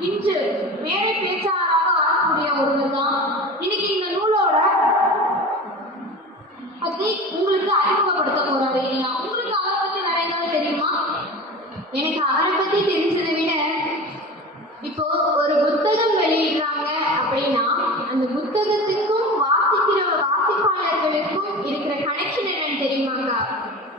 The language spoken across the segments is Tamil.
இன்று மேடை பேச்சாளராக வரக்கூடிய ஒருவர் தான் இன்னைக்கு இந்த நூலோட பத்தி உங்களுக்கு அறிமுகப்படுத்த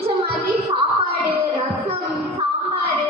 பிடிச்ச மாதிரி சாப்பாடு ரசம் சாம்பார்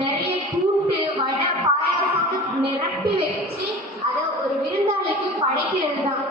நிறைய கூட்டு வடை பாயாசம் நிரப்பி வச்சு அதை ஒரு விருந்தாளிக்கு படைக்கிறது தான்.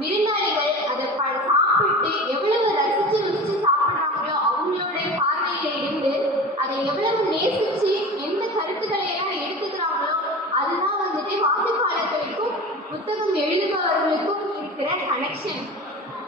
விருந்தாளிகள் அதை ப சாப்பிட்டு எவ்வளவு ரசிச்சு ருசிச்சு சாப்பிட்றாங்களோ அவங்களுடைய பார்வையில இருந்து அதை எவ்வளவு நேசிச்சு எந்த கருத்துக்களை எல்லாம் எடுத்துக்கிறாங்களோ அதுதான் வந்துட்டு வாசிப்பாளர்களுக்கும் புத்தகம் எழுதுபவர்களுக்கும் இருக்கிற கனெக்ஷன்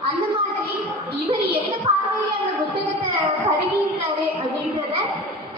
அந்த மாதிரி இவர் எந்த பார்வையில அந்த புத்தகத்தை கருகியிருக்காரு அப்படின்றத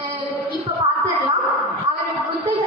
அஹ், இப்ப பார்த்துடலாம். அவரோட புத்தக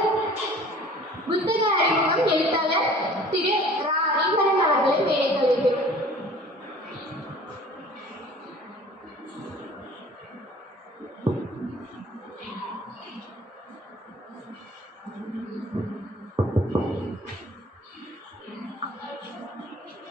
புத்தக அறிமுகம் எழுத்தாளர் திரு ரா ரீகரன் அவர்களை மேடைக்கு அழைக்கிறேன்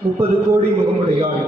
முப்பது கோடி முகமுடையாள்.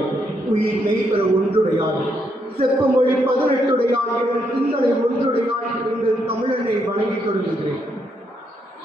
உயிர் மெய்பெற ஒன்றுடையாள். செப்பமொழி பதினெட்டுடையாள் எனும் சிந்தனை ஒன்றுடையாள் எங்கள் தமிழனை வணங்கி தொடங்குகிறேன்.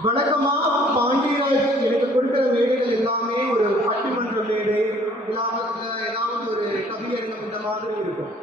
வணக்கமா பாண்டியராஜ் எனக்கு கொடுக்கிற மேடைகள் எல்லாமே ஒரு பட்டிமன்ற மேடை இல்லாமல் ஏதாவது ஒரு கவியரங்கம் இந்த மாதிரி இருக்கும்.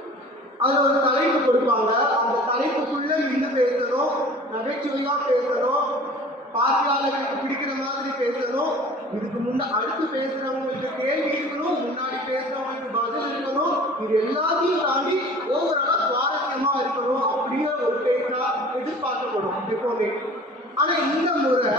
அதில் ஒரு தலைப்பு கொடுப்பாங்க. அந்த தலைப்புக்குள்ள இன்னும் பேசணும் நகைச்சுவையா பேசணும் எனக்கு பிடிக்கிற மாதிரி பேசணும். இதுக்கு முன்ன அடுத்து பேசுறவங்களுக்கு கேள்வி இருக்கணும் முன்னாடி பேசுறவங்களுக்கு பதில் இருக்கணும். இது எல்லாத்தையும் தாண்டி ஓவராலா சுவாரஸ்யமா இருக்கணும் அப்படிங்கிற ஒரு பேச்சா எதிர்பார்க்கப்படும் எப்பவுமே. ஆனா இந்த முறை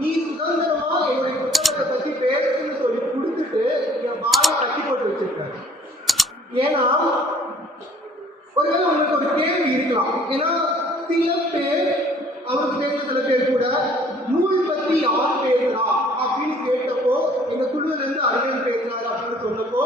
நீ சுதந்திரமா என்னுடைய புத்தகத்தை பத்தி பேசுன்னு சொல்லி கொடுத்துட்டு என் வாயை கட்டி போட்டு வச்சிருக்காரு. ஏன்னா ஒருவேளை உங்களுக்கு ஒரு கேள்வி இருக்கலாம். ஏன்னா சில பேர் அவருக்கு தெரிஞ்ச சில பேர் கூட குழுல பேசுறாரு அப்படின்னு சொன்னப்போ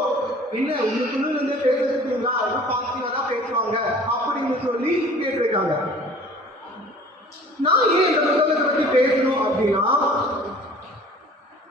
என்ன உங்க குழுல இருந்தே பேசுறீங்களா பாசிட்டிவா தான் பேசுவாங்க. அப்படின்னு சொல்லி கேட்டிருக்காங்க. நான் ஏன் இந்த புத்தகத்தை பற்றி பேசணும் அப்படின்னா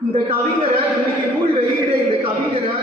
இந்த கவிஞரை இன்னைக்கு நூல் வெளியிட இந்த கவிஞரை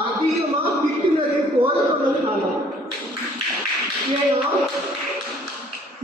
அதிகமா திட்டினது கோர சொன்னது நான் தான். ஏன்னா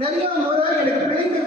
நிறைய முறை எனக்கு பேசுற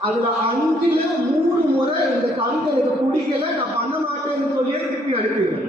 அதுல அஞ்சுல மூணு முறை இந்த கவிதை எனக்கு பிடிக்கல நான் பண்ண மாட்டேன்னு சொல்லியே திருப்பி அனுப்பிடுவேன்.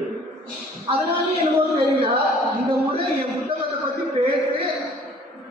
அதனால என்னமோ தெரியல இந்த முறை என் புத்தகத்தை பத்தி பேசு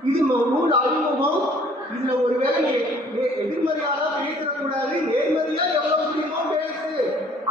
இது நூல் அறிமுகம் இதுல ஒருவேளை நீ நே- எதிர்மறையால பேசிடக்கூடாது நேர்மறையா எவ்வளவு முடியுமோ பேசு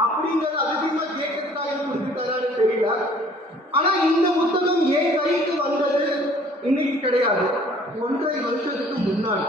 அப்படிங்கறது அதிகமா கேட்கறதுக்காக கொடுத்துட்டாரான்னு தெரியல ஆனா இந்த புத்தகம் ஏன் கைக்கு வந்தது இன்னைக்கு கிடையாது ஒன்றரை வருஷத்துக்கு முன்னாடி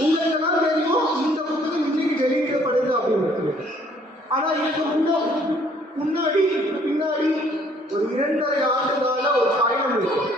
உங்களுக்கெல்லாம் தெரியும்? இந்த புத்தகம் இன்றைக்கு வெளியிடப்படுது அப்படின்னு சொல்லி. ஆனா இதுக்கு முன்னாடி பின்னாடி ஒரு இரண்டரை ஆண்டு கால ஒரு பயணம் இருக்கும்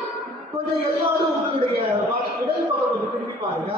கொஞ்சம் எல்லாரும் உங்களுடைய வ- இடது பக்கம் கொஞ்சம் திரும்பி பாருங்க.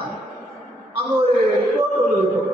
அங்க ஒரு கோட் ஒன்று இருக்கும்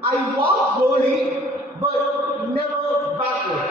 I walk slowly but never backward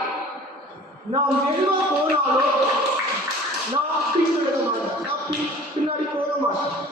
நாம் எல்லாம் போனாலும் நான் பின்னட மாட்டேன். நான் பின்னாடி போக மாட்டேன்.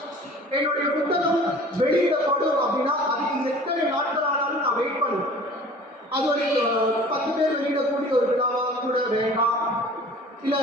என்னுடைய புத்தகம் வெளியிடப்படும் அப்படின்னா அதுக்கு எத்தனை நாட்கள் ஆனாலும் நான் வெயிட் பண்ணுவேன். அது ஒரு பத்து பேர் வெளியிடக்கூடிய ஒரு விழாவாக கூட வேண்டாம். இல்ல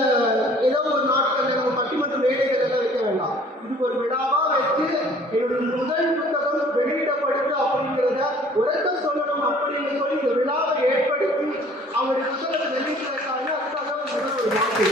ஏதோ ஒரு நாட்கள் நம்ம பட்டிமன்ற மேடைகள் எல்லாம் வைக்க வேண்டாம். இதுக்கு ஒரு விழாவா வச்சு என்னுடைய முதல் புத்தகம் வெளியிடப்படுது அப்படிங்கிறத ஒரு சொல்லணும் அப்படின்னு சொல்லி இந்த விழாவை ஏற்படுத்தி அவருடைய புத்தகத்தை வெளியிட்டிருக்காங்க அதுக்காக முதல்ல ஒரு வாழ்த்து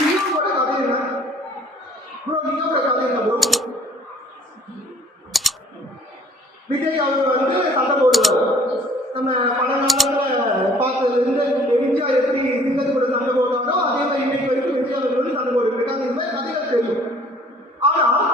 லியோவோட கதை என்ன ப்ரோ லியோவோட கதை என்ன ப்ரோ விஜய் அவர் வந்து சண்டை போடுவார் நம்ம பழங்காலத்தில் பார்த்ததுலேருந்து எம்ஜிஆர் எப்படி சிங்கத்து கூட சண்டை போட்டாரோ அதே மாதிரி இன்னைக்கு வரைக்கும் எம்ஜிஆர் அவர்கள் வந்து சண்டை போட்டு இருக்காங்க இந்த மாதிரி கதைகள் தெரியும் ஆனால்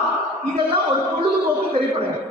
இதெல்லாம் ஒரு பொழுதுபோக்கு திரைப்படங்கள்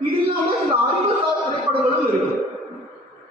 இது இல்லாமல் இந்த அறிவுசார் திரைப்படங்களும் இருக்கு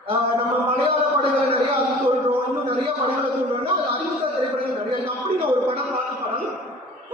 ஆஹ் நம்ம மலையாள படங்களை நிறைய அது சொல்றோம் இன்னும் நிறைய படங்களை சொல்றோம்னா அது அறிவுசார் திரைப்படங்கள் நிறைய இருக்கு அப்படி நான் ஒரு படம் பார்த்த படம்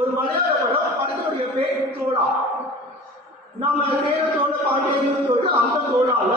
ஒரு மலையாள படம் படத்தினுடைய பேர் சோழா. நாம சேர சோழ பாண்டியன்னு சொல்லிட்டு அந்த சோழால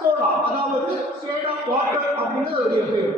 சோழா. அதாவது ஷேட் ஆஃப் வாட்டர் அப்படின்னு அதோடைய பேர்.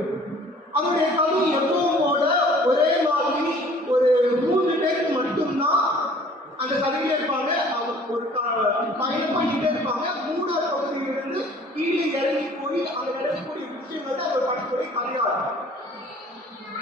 அதோடைய கவி எப்பவும் போல ஒரே மாதிரி ஒரு மூணு பேர் மட்டும்தான் அந்த கதையில இருப்பாங்க. அவங்க ஒரு பயணம் பண்ணிட்டே இருப்பாங்க. மூணாவது பகுதியிலிருந்து கீழே இறங்கி போய் அந்த நடக்கக்கூடிய விஷயங்கள் தான் அந்த படத்துடைய கதையா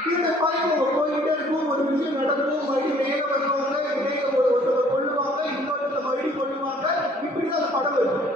இருக்கும் இந்த பயணம் போயிட்டே இருக்கும் ஒரு விஷயம் நடக்கும் மறுபடியும் மேல வருவாங்க இடையில ஒருத்தர் கொள்ளுவாங்க இன்னொருத்தர் மறுபடியும் கொள்ளுவாங்க இப்படிதான் அந்த படம் இருக்கும்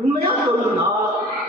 உண்மையா சொல்லணும்னா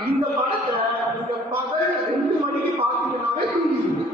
இந்த படத்தை நீங்க பகல் ரெண்டு மணிக்கு பார்த்தீங்கன்னாவே தூங்கிடுவீங்க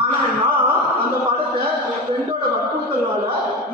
ஆனா நான் அந்த படத்தை என் ஃப்ரெண்டோட வற்புறுத்தலால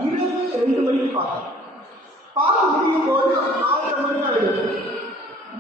இரவு ரெண்டு மணிக்கு பார்த்தேன் பார்த்து முடியும் போது நாலரை மணி ஆயிடுது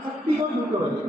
சத்தியமா தூக்கம் வருது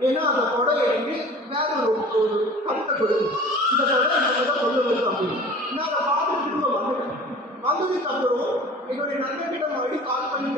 ஏன்னா அந்த படம் எனக்கு வேற ஒரு ஒரு கருத்தை கொடுக்கும் இந்த படம் இந்த படம் சொல்ல வருது அப்படின்னு நான் அதை பார்த்து திரும்ப வந்துட்டேன் வந்ததுக்கு அப்புறம் என்னுடைய நண்பர்கிட்ட மறுபடியும் கால் பண்ணி பேசுறேன் ஏன்னா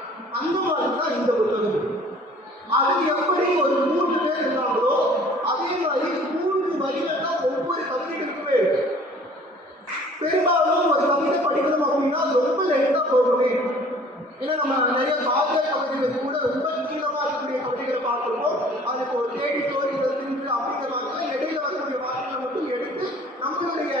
நம்மளுடைய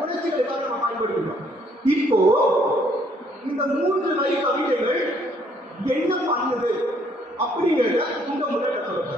உணர்ச்சிகளுக்காக நம்ம பயன்படுத்துகிறோம் இப்போ இந்த மூன்று வரி கவிதைகள் என்ன பண்ணுது அப்படிங்கிறத உங்க முன்னாடி சொல்லுங்க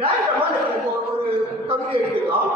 ரேண்டமா இப்போ ஒரு கவிதை எடுத்துக்கலாம்.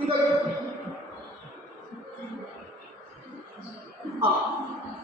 இந்த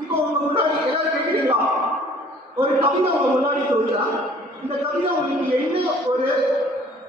இப்போ உங்க முன்னாடி எல்லாரும் கேட்குறீங்களா ஒரு கவிதை உங்க முன்னாடி சொல்றா. இந்த கவிதை உங்களுக்கு என்ன ஒரு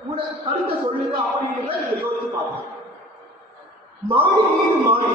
உண கருத்தை சொல்லுங்க அப்படிங்கிறத நீங்க யோசிச்சு பார்ப்போம் மாடி மீது மாடி.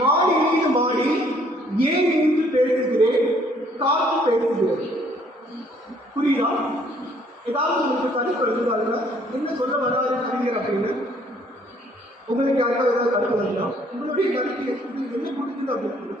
மாடி மீது மாடி. ஏன் நின்று பேசுகிறேன்? காத்து பேசுகிறேன். புரியுதா? ஏதாவது உங்களுக்கு கருத்து இருந்தாங்க என்ன சொல்ல வராது கவிஞர் அப்படின்னு? உங்களுக்கு யாருக்காவது ஏதாவது கருத்து வருதா? உங்களுடைய கருத்து என்ன கொடுக்குது அப்படின்னு?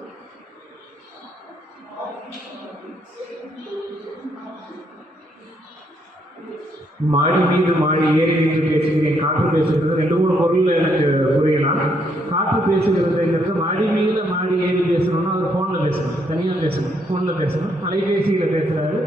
மாடி மீது மாடி ஏறி மீது பேசுகிறேன். காற்று பேசுகிறது ரெண்டு மூணு பொருள் எனக்கு புரியலாம். காற்று பேசுகிறதுங்கிறது மாடி மீது மாடி ஏறி பேசணும்னா அவர் ஃபோனில் பேசணும். தனியாக பேசணும். ஃபோனில் பேசணும். அலைபேசியில் பேசுகிறாரு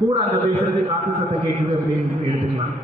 கூட அங்கே பேசுறது காற்று சத்தம் கேட்குது அப்படின்னு எடுத்துக்கலாம்.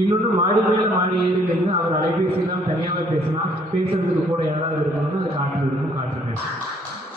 இன்னொன்று மாடி மேலே மாடி ஏறி நின்று அவர் அலைபேசியெல்லாம் தனியாக பேசினா பேசுறதுக்கு கூட யாராவது இருக்கணும்னா அது காற்று இருக்கும் காற்று பேசணும்.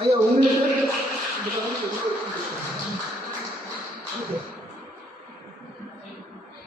ஐயா உங்களுக்கு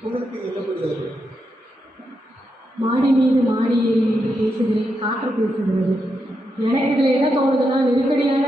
உங்களுக்கு புரியாது மாடி மீது மாடி பேசுகிறேன் காற்று பேசுகிறது. எனக்கு இதில் என்ன தோணுதுன்னா நெருக்கடியான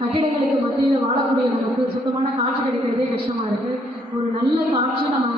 கட்டிடங்களுக்கு மத்தியில் வாழக்கூடிய நமக்கு சுத்தமான காற்று கிடைக்கிறதே கஷ்டமாக இருக்குது ஒரு நல்ல காற்று நம்ம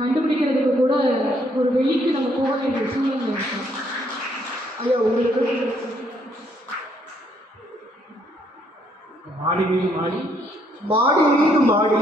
கண்டுபிடிக்கிறதுக்கு கூட ஒரு வெளிக்கு நம்ம போக வேண்டிய சூழ்நிலை இருக்கும் ஐயா உங்களுக்கு? மாடி மீது மாடி. மாடி மீது மாடி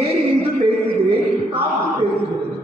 ஏறி நின்று பேசுகிறேன் காற்று பேசுகிறது.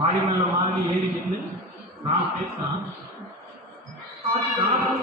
மாடி மேலே மாடி ஏறி நின்று நான் பேசினா காற்று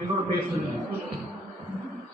என்னோட பேசுறது.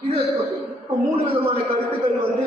இது இப்போ மூணு விதமான கருத்துக்கள் வந்து